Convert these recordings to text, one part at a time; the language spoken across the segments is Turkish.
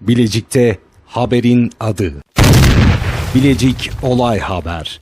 Bilecik'te haberin adı. Bilecik Olay Haber.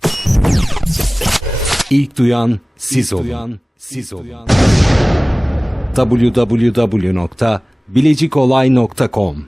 İlk duyan siz olun. siz olun. www.bilecikolay.com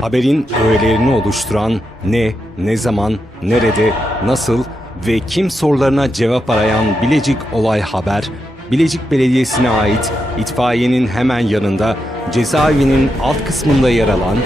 Haberin öğelerini oluşturan ne, ne zaman, nerede, nasıl ve kim sorularına cevap arayan Bilecik Olay Haber, Bilecik Belediyesi'ne ait itfaiyenin hemen yanında cezaevinin alt kısmında yer alan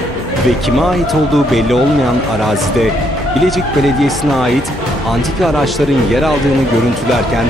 ve kime ait olduğu belli olmayan arazide Bilecik Belediyesi'ne ait antik araçların yer aldığını görüntülerken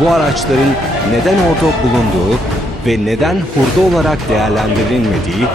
bu araçların neden orada bulunduğu ve neden hurda olarak değerlendirilmediği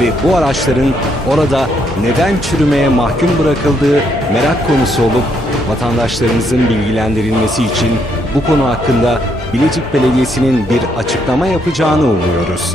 ve bu araçların orada neden çürümeye mahkum bırakıldığı merak konusu olup vatandaşlarımızın bilgilendirilmesi için bu konu hakkında Bilecik Belediyesi'nin bir açıklama yapacağını umuyoruz.